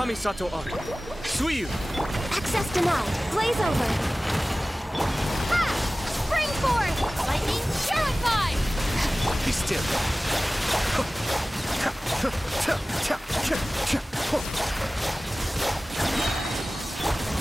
Kamisato Art. Suiyu! Access denied. Blaze over. Ha! Spring forth! Lightning terrified! Be still.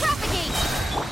Propagate!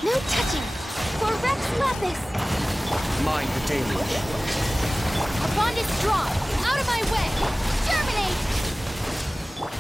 No touching! For Rex Lapis! Mind the deluge. A bond is strong! Out of my way! Terminate!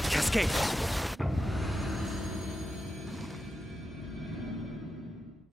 Cascade.